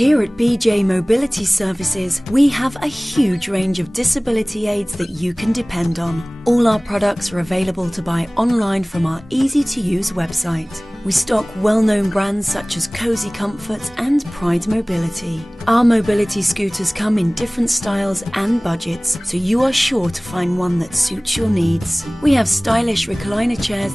Here at Beejay Mobility Services, we have a huge range of disability aids that you can depend on. All our products are available to buy online from our easy to use website. We stock well known brands such as Cozy Comfort and Pride Mobility. Our mobility scooters come in different styles and budgets, so you are sure to find one that suits your needs. We have stylish recliner chairs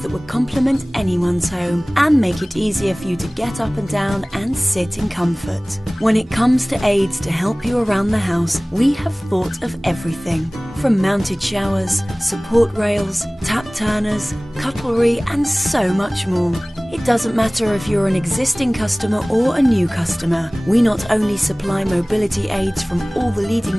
that would complement anyone's home and make it easier for you to get up and down and sit in comfort. When it comes to aids to help you around the house, we have thought of everything from mounted showers, support rails, tap turners, cutlery, and so much more. It doesn't matter if you're an existing customer or a new customer. We not only supply mobility aids from all the leading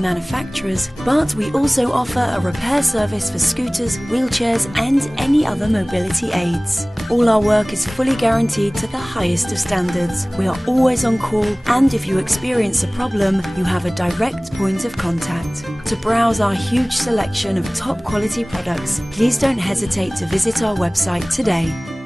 manufacturers, but we also offer a repair service for scooters, wheelchairs, and any other mobility aids. All our work is fully guaranteed to the highest of standards. We are always on call, and if you experience a problem, you have a direct point of contact. To browse our huge selection of top quality products, please don't hesitate to visit our website today.